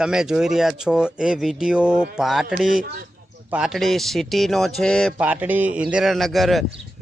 તમે જોઈ રહ્યા છો એ વીડિયો પાટડી પાટડી સિટીનો છે. પાટડી ઇન્દિરાનગર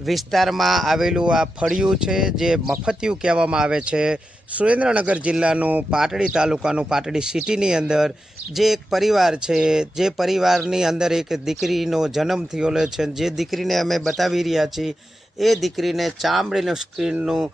વિસ્તારમાં આવેલું આ ફળિયું છે જે મફતિયું કહેવામાં આવે છે. સુરેન્દ્રનગર જિલ્લાનું પાટડી તાલુકાનું પાટડી સિટીની અંદર જે એક પરિવાર છે જે પરિવારની અંદર એક દીકરીનો જન્મ થયેલો છે. જે દીકરીને અમે બતાવી રહ્યા છીએ એ દીકરીને ચામડીનું સ્ક્રીનનું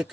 એક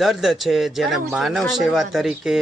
દર્દ છે જેને માનવ સેવા તરીકે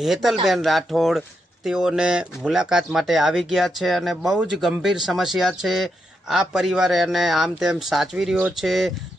હેતલબેન રાઠોડ તેઓને મુલાકાત માટે આવી ગયા છે અને બહુ જ ગંભીર સમસ્યા છે. આ પરિવારે એને આમ તેમ સાચવી રહ્યો છે.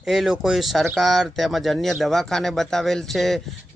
એ લોકોએ સરકાર તેમજ અન્ય દવાખાને બતાવેલ છે.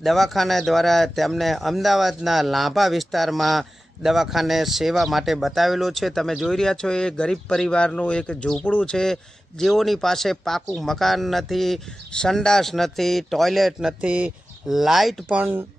દવાખાના દ્વારા તેમને અમદાવાદના લાંભા વિસ્તારમાં દવાખાને સેવા માટે બતાવેલો છે. તમે જોઈ રહ્યા છો, એ ગરીબ પરિવારનું એક ઝૂંપડું છે. જેઓની પાસે પાકું મકાન નથી, સંડાસ નથી, ટોયલેટ નથી લાઇટ પણ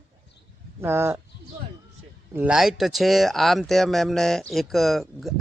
લાઇટ છે આમ તેમ એમને એક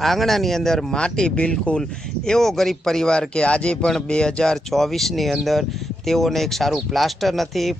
આંગણાની અંદર માટી બિલકુલ એવો ગરીબ પરિવાર કે આજે પણ બે હજાર ચોવીસની અંદર તેઓને એક સારું પ્લાસ્ટર નથી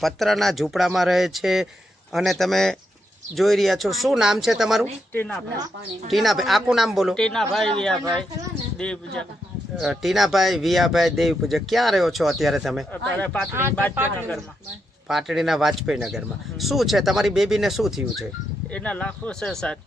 પતરાના ઝૂંપડામાં રહે છે. અને તમે જોઈ રહ્યા છો શું નામ છે તમારું? ટીનાભાઈ. આખું નામ બોલો. ટીનાભાઈ વિયાભાઈ ટીનાભાઈ વિયાભાઈ દેવ પૂજક ક્યાં રહ્યો છો અત્યારે તમે? પાટડીના વાજપેયી નગરમાં શું છે? તમારી બેબીને શું થયું છે? એના લાખો છે સાહેબ.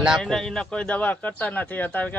એના એને એને કોઈ દવા કરતા નથી. અત્યારે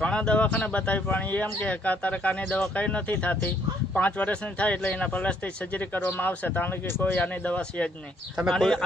ઘણા દવાખાને બતાવી પણ એમ કે અત્યારે કાની દવા કઈ નથી થતી. પાંચ વર્ષની થાય એટલે એના પ્લાસ્ટિક સર્જરી કરવામાં આવશે. કારણ કે કોઈ આની દવા છે જ નહીં.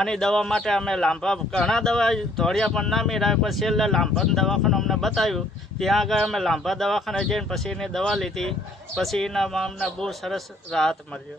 આની દવા માટે અમે લાંભા ઘણા દવા ધોળિયા પણ ના મેળવ્યા પછી છેલ્લે લાંભા દવાખાનું અમને બતાવ્યું. ત્યાં આગળ અમે લાંભા દવાખાને જઈને પછી એની દવા લીધી. પછી એનામાં અમને બહુ સરસ રાહત મળ્યો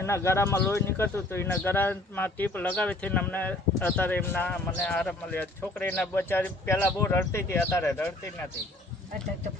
એના ગળામાં લોહી નીકળતું હતું એના ગળામાં ટીપ લગાવી હતી ને અમને અત્યારે એમના મને આરામ મળ્યો. એના બચારી પહેલાં બહુ રડતી હતી અત્યારે રડતી નથી.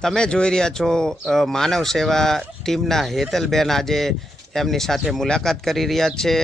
તમે જોઈ રહ્યા છો માનવ સેવા ટીમના હેતલબેન આજે એમની સાથે મુલાકાત કરી રહ્યા છે.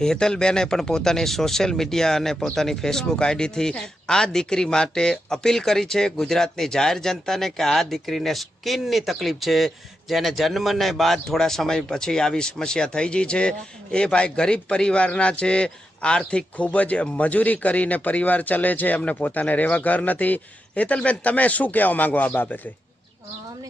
હેતલબેને પણ પોતાની સોશિયલ મીડિયા અને પોતાની ફેસબુક આઈડીથી આ દીકરી માટે અપીલ કરી છે ગુજરાતની જાહેર જનતાને કે આ દીકરીને સ્કિનની તકલીફ છે, જેને જન્મને બાદ થોડા સમય પછી આવી સમસ્યા થઈ ગઈ છે. એ ભાઈ ગરીબ પરિવારના છે, આર્થિક ખૂબ જ મજૂરી કરીને પરિવાર ચલે છે, એમને પોતાને રહેવા ઘર નથી. હેતલબેન, તમે શું કહેવા માંગો આ બાબતે? અમને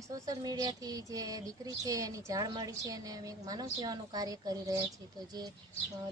સોશિયલ મીડિયાથી જે દીકરી છે, એની જાણ મળી છે અને અમે એક માનવ સેવાનું કાર્ય કરી રહ્યા છીએ તો જે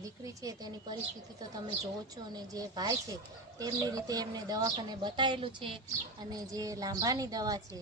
દીકરી છે, તેની પરિસ્થિતિ તો તમે જોવો છો અને જે ભાઈ છે, તેમની રીતે એમને દવાખાને બતાવેલું છે અને જે લાંબાની દવા છે,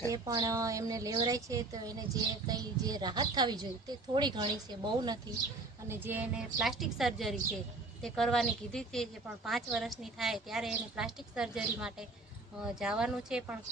તે પણ એમને લેવરાય છે. તો એને જે કંઈ જે રાહત થવી જોઈએ, તે થોડી ઘણી છે, બહુ નથી. અને જે એને પ્લાસ્ટિક સર્જરી છે, તે કરવાની કીધી છે, જે પણ પાંચ વર્ષની થાય, ત્યારે એને પ્લાસ્ટિક સર્જરી માટે જવાનું છે પણ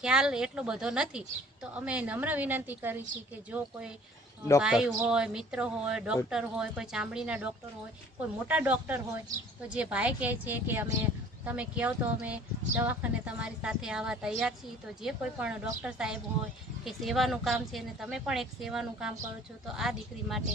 ખ્યાલ એટલો બધો નથી. તો અમે નમ્ર વિનંતી કરી છે કે જો કોઈ ભાઈ હોય મિત્ર હોય ડૉક્ટર હોય કોઈ ચામડીના ડૉક્ટર હોય કોઈ મોટા ડૉક્ટર હોય તો જે ભાઈ કહે છે કે અમે તમે કહો તો અમે દવાખાને તમારી સાથે આવવા તૈયાર છીએ. તો જે કોઈ પણ ડૉક્ટર સાહેબ હોય કે સેવાનું કામ છે અને તમે પણ એક સેવાનું કામ કરો છો તો આ દીકરી માટે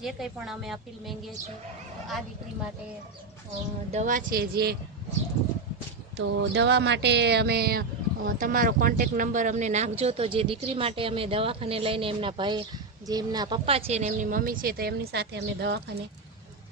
જે કંઈ પણ અમે અપીલ માંગીએ છીએ આ દીકરી માટે દવા છે જે તો દવા માટે અમે તમારો કોન્ટેક નંબર અમને નાખજો. તો જે દીકરી માટે અમે દવાખાને લઈને એમના ભાઈ જે એમના પપ્પા છે ને એમની મમ્મી છે તો એમની સાથે અમે દવાખાને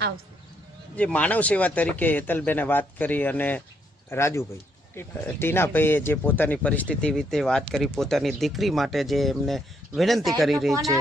આવશું. જે માનવ સેવા તરીકે હેતલબેને વાત કરી અને રાજુભાઈ ટીનાભાઈએ જે પોતાની પરિસ્થિતિ વિશે વાત કરી પોતાની દીકરી માટે જે એમને વિનંતી કરી રહી છે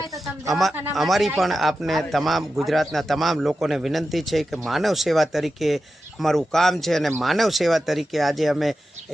અમા- અમારી પણ આપને તમામ ગુજરાતના તમામ લોકોને વિનંતી છે કે માનવ સેવા તરીકે અમારું કામ છે અને માનવ સેવા તરીકે આજે અમે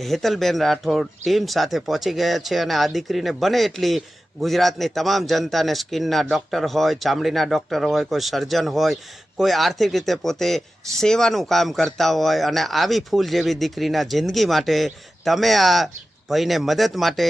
હેતલબેન રાઠોડ ટીમ સાથે પહોંચી ગયા છે અને આ દીકરીને બને એટલી ગુજરાતની તમામ જનતાને સ્કિનના ડૉક્ટર હોય, ચામડીના ડૉક્ટર હોય, કોઈ સર્જન હોય, કોઈ આર્થિક રીતે પોતે સેવાનું કામ કરતા હોય અને આવી ફૂલ જેવી દીકરીના જિંદગી માટે તમે આ ભાઈને મદદ માટે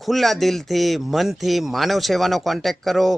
ખુલ્લા દિલથી, મનથી માનવ સેવાનો કોન્ટેક કરો.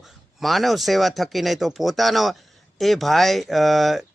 માનવ સેવા થકી નહીં તો પોતાનો એ ભાઈ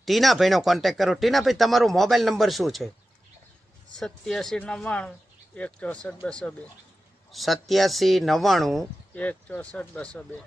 ટીનાભાઈનો કોન્ટેક કરો. ટીનાભાઈ તમારો મોબાઈલ નંબર શું છે? સત્યાસી નવ્વાણું એક ચોસઠ બસો બે. સત્યાસી નવ્વાણું એક ચોસઠ બસો બે.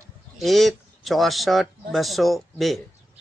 એક ચોસઠ બસો બે.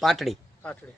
પાટડી. પાટડી.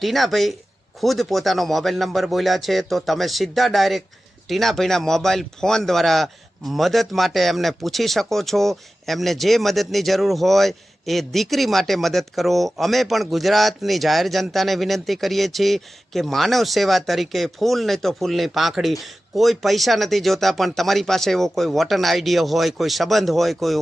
ટીનાભાઈ ખુદ પોતાનો મોબાઈલ નંબર બોલ્યા છે તો તમે સીધા ડાયરેક્ટ ટીનાભાઈના મોબાઈલ ફોન દ્વારા મદદ માટે એમને પૂછી શકો છો. એમને જે મદદની જરૂર હોય એ દીકરી માટે મદદ કરો. અમે પણ ગુજરાતની જાહેર જનતાને વિનંતી કરીએ છીએ કે માનવ સેવા તરીકે ફૂલ નહીં તો ફૂલની પાંખડી. કોઈ પૈસા નથી જોતા, પણ તમારી પાસે એવો કોઈ વોટન આઈડિયા હોય, કોઈ સંબંધ હોય, કોઈ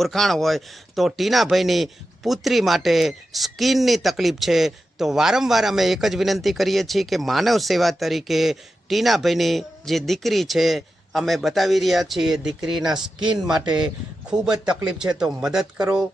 ઓળખાણ હોય, તો ટીનાભાઈની પુત્રી માટે સ્કિનની તકલીફ છે. તો વારંવાર અમે એક જ વિનંતી કરીએ છીએ કે માનવ સેવા તરીકે ટીનાભાઈની જે દીકરી છે, અમે બતાવી રહ્યા છીએ દીકરીના સ્કિન માટે ખૂબ જ તકલીફ છે. તો મદદ કરો.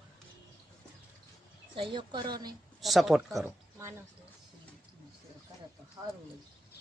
સહયોગ કરો ને સપોર્ટ કરો.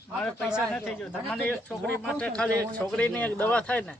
મારે પૈસા નથી જોતા મને એક છોકરી માટે ખાલી એક છોકરીની એક દવા થાય ને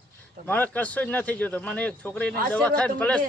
મારે કશું જ નથી જોતું મને એક છોકરીની દવા થાય ને પ્લસ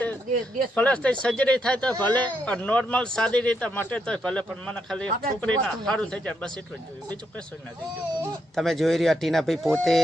પ્લસ તે સર્જરી થાય તો ભલે નોર્મલ સાદી રીતે માટે તો ભલે પણ મને ખાલી એક છોકરીના સારું થઈ જાય બસ એટલું જ જોયું બીજું કશું નથી જોતું તમે જોઈ રહ્યા ટીનાભાઈ પોતે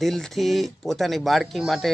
દિલથી પોતાની બાળકી માટે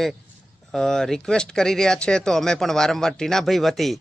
રિક્વેસ્ટ કરી રહ્યા છે. તો અમે પણ વારંવાર ટીનાભાઈ વતી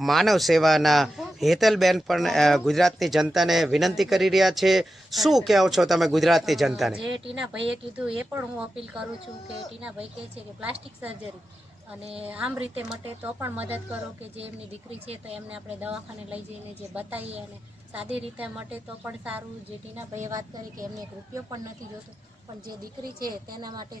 માનવ સેવાના હેતલબેન પણ ગુજરાતની જનતાને વિનંતી કરી રહ્યા છે. શું કહો છો તમે ગુજરાતની જનતાને? જે ટીનાભાઈએ કીધું એ પણ હું અપીલ કરું છું કે ટીનાભાઈ કહે છે કે પ્લાસ્ટિક સર્જરી અને આમ રીતે મટે તો પણ મદદ કરો કે જે એમની દીકરી છે તો એમને આપણે દવાખાને લઈ જઈને જે બતાવીએ અને સાદી રીતે મટે તો પણ સારું. જે ટીનાભાઈએ વાત કરી કે એમને એક રૂપિયો પણ નથી જોતો, પણ જે દીકરી છે તેના માટે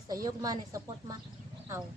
સહયોગમાં અને સપોર્ટમાં આવો.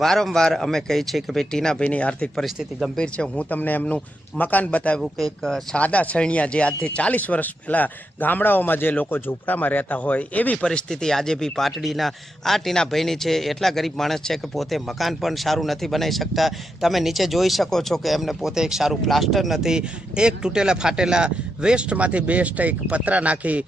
વારંવાર અમે કહીએ છીએ કે ભાઈ, ટીનાભાઈની આર્થિક પરિસ્થિતિ ગંભીર છે. હું તમને એમનું મકાન બતાવ્યું કે એક સાદા સૈણિયા જે આજથી ચાલીસ વર્ષ પહેલાં ગામડાઓમાં જે લોકો ઝૂંપડામાં રહેતા હોય, એવી પરિસ્થિતિ આજે બી પાટડીના આ ટીનાભાઈની છે. એટલા ગરીબ માણસ છે કે પોતે મકાન પણ સારું નથી બનાવી શકતા. તમે નીચે જોઈ શકો છો કે એમને પોતે એક સારું પ્લાસ્ટર નથી. એક તૂટેલા ફાટેલા વેસ્ટમાંથી બેસ્ટ એક પતરા નાખી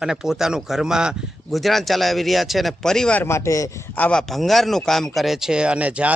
અને પોતાનું ઘરમાં ગુજરાન ચલાવી રહ્યા છે અને પરિવાર માટે આવા ભંગારનું કામ કરે છે અને જ્યાં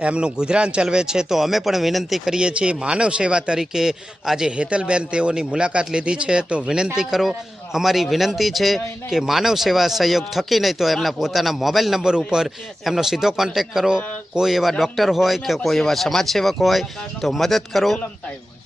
એમનું ગુજરાન ચલાવે છે, તો અમે પણ વિનંતી કરીએ છીએ માનવ સેવા તરીકે આજે હેતલબેન તેઓની મુલાકાત લીધી છે. તો વિનંતી કરો, અમારી વિનંતી છે કે માનવ સેવા સહયોગ થકી નહીં તો એમના પોતાના મોબાઈલ નંબર ઉપર એમનો સીધો કોન્ટેક કરો. કોઈ એવા ડૉક્ટર હોય કે કોઈ એવા સમાજસેવક હોય, તો મદદ કરો વિરમગામ આવ્યું હોય.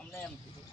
અમને એમ કીધું.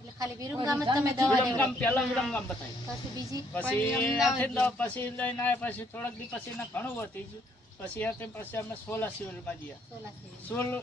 એટલે ખાલી વિરુમગામ તમે દવા લેવડાવી. પહેલા વિરમગામ બતાવ્યું પછી બીજી પછી પછી લઈને આવ્યા પછી થોડાક દી પછી ઘણું વધી ગયું. પછી ત્યાંથી પછી અમે સોલા સિવિલમાં ગયા.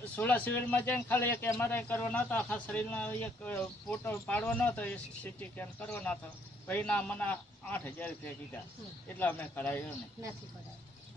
સોલા સિવિલમાં જઈને ખાલી એક એમઆરઆઈ કરવાનો હતો આખા શરીરનો એક ફોટો પાડવાનો હતો એ સીટી સ્કેન કરવાનો હતો. ભાઈના મને આઠ હજાર રૂપિયા કીધા. એટલા અમે કરાવ્યું ને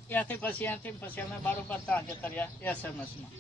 ત્યાંથી પછી ત્યાંથી પછી અમે બારોબાર ત્યાં જતા રહ્યા એસએમએસમાં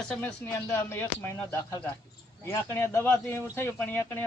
એસએમએસની અંદર અમે એક મહિનો દાખલ રાખી એકણે દવાથી એવું થયું પણ એકણે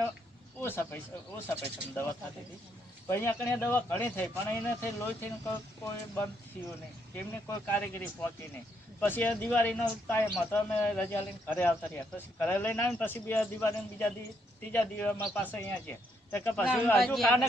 ઓછા પૈસા ઓછા પૈસાની દવા થતી હતી. પણ એકણે દવા ઘણી થઈ પણ એને થઈ લોહી થઈને કોઈ બંધ થયું નહીં. એમની કોઈ કારીગરી પહોંચી નહીં. પછી એ દિવાળીનો ટાઈમ હતો અમે રજા લઈને ઘરે આવતા રહ્યા. પછી ઘરે લઈને આવીને પછી બે દિવાળીને બીજા દી ત્રીજા દિવસમાં પાસે અહીંયા છે. તો કે પછી હજુ આને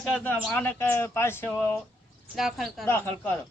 આને પાસે દાખલ કરો.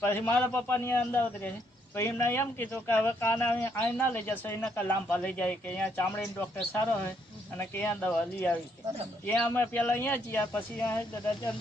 પછી મારા પપ્પાની અમદાવાદ રહે પછી એમને એમ કીધું કે હવે કાન અહીં ના લઈ જશો એને કે લાંબા લઈ જાય કે અહીંયા ચામડીનો ડૉક્ટર સારો હોય અને કે અહીંયા દવા લઈ આવી છે ત્યાં અમે પહેલાં અહીંયા જઈએ પછી અહીંયા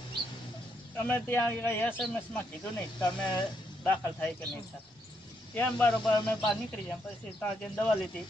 તમે ત્યાં એસએમએસમાં કીધું નહીં તમે દાખલ થાય કે નહીં સર એમ બરોબર અમે બહાર નીકળી જાય પછી ત્યાં જઈને દવા લીધી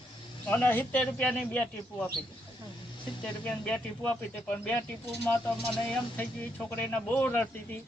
અને સિત્તેર રૂપિયાની બે ટીપું આપી દીધી. સિત્તેર રૂપિયાની બે ટીપું આપી હતી પણ બે ટીપુમાં તો મને એમ થઈ ગયું છોકરીને બહુ રડતી હતી.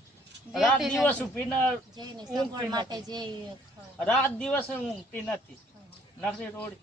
રાત દિવસ ઊંઘતી માટે જે રાત દિવસ ઊંઘતી નથી. નખરી રોડ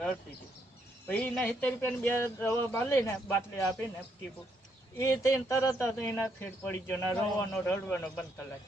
રડતી હતી. પછી એના સિત્તેર રૂપિયાની બે દવા બાંધીને બાટલી આપીને ટીપું એ થઈને તરત જ એના ફેર પડી ગયો ને રોવાનો રડવાનો બંધ ફરે.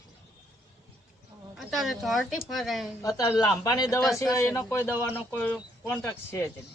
અત્યારે લાંબાની દવા સિવાય એનો કોઈ દવાનો કોઈ કોન્ટ્રાક્ટ છે જ નહીં.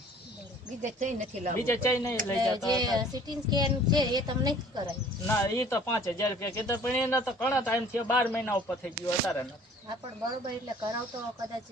બીજે ચઈ નથી લાવવું બીજે ચઈ નહીં લઈ જતો જે સિટી સ્કેન છે એ તમને જ કરાય. ના એ તો પાંચ હજાર રૂપિયા કીધા પણ એને તો ઘણા ટાઈમ થયો બાર મહિના ઉપર થઈ ગયો અત્યારે હા પણ બરોબર એટલે કરાવતો કદાચ.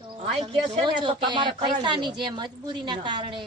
તો આઈ તમે કે છે ને જોવો છો તો કે તમારે કરાવી પૈસાની જે મજબૂરીના કારણે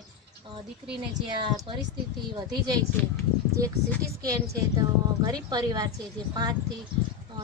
દીકરીને જે આ પરિસ્થિતિ વધી જાય છે જે એક સિટી સ્કેન છે તો ગરીબ પરિવાર છે જે પાંચથી થી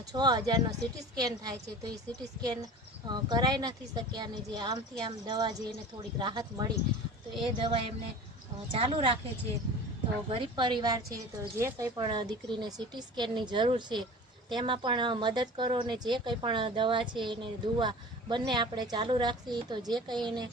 છ હજારનો સિટી સ્કેન થાય છે તો એ સિટી સ્કેન કરાઈ નથી શક્યા અને જે આમથી આમ દવા જે એને થોડીક રાહત મળી તો એ દવા એમને ચાલુ રાખે છે. તો ગરીબ પરિવાર છે, તો જે કંઈ પણ દીકરીને સિટી સ્કેનની જરૂર છે, તેમાં પણ મદદ કરો ને જે કંઈ પણ દવા છે એને દુવા બંને આપણે ચાલુ રાખશી તો જે કંઈ એને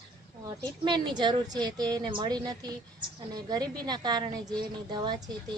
ટ્રીટમેન્ટની જરૂર છે તે એને મળી નથી અને ગરીબીના કારણે જે એની દવા છે તે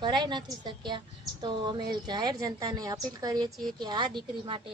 કરાઈ નથી શક્યા. તો અમે જાહેર જનતાને અપીલ કરીએ છીએ કે આ દીકરી માટે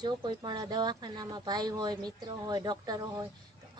જો કોઈ પણ દવાખાનામાં ભાઈ હોય, મિત્રો હોય, ડૉક્ટરો હોય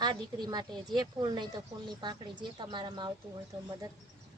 આ દીકરી માટે જે ફૂલ નહીં તો ફૂલની પાંખડી જે તમારામાં આવતું હોય તો મદદ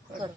કરો.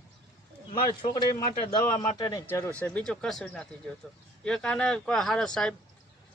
મારી છોકરી માટે દવા માટેની જરૂર છે. બીજું કશું જ નથી જોતું એક આને કોઈ સારા સાહેબ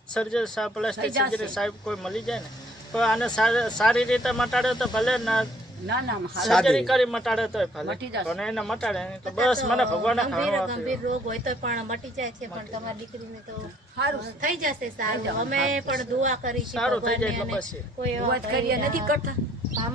સર્જન સાહેબ પ્લાસ્ટિક સર્જરી સાહેબ કોઈ મળી જાય ને? કોઈ આને સારી સારી રીતે મટાડે તો ભલે ના ના ના સર્જરી કરી મટાડે તો ભલે. પણ એને મટાડે તો બસ મને ભગવાને ગંભીર ગંભીર રોગ હોય તો પણ મટી જાય છે પણ તમારી દીકરીને તો સારું. થઈ જશે સારું. અમે પણ દુઆ કરી છે સારું થઈ જાય ભગવાનને. એટલે અને બસ કોઈ વાત કરીએ નથી કરતા.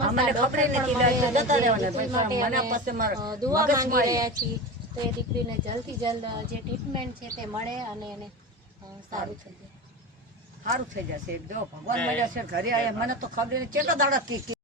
અમને ખબર નથી લાગતી, જતા રહેવાના. દીકરી પછી માટે મને પાસે મારે દુઆ માંગી રહ્યા છીએ. તો એ દીકરીને જલ્દથી જલ્દ જે ટ્રીટમેન્ટ છે તે મળે અને એને સારું થઈ જાય. સારું થઈ જશે. જો ભગવાન મળ્યા છે ઘરે આવ્યા મને તો ખબર નથી. કેટલા દાડા થી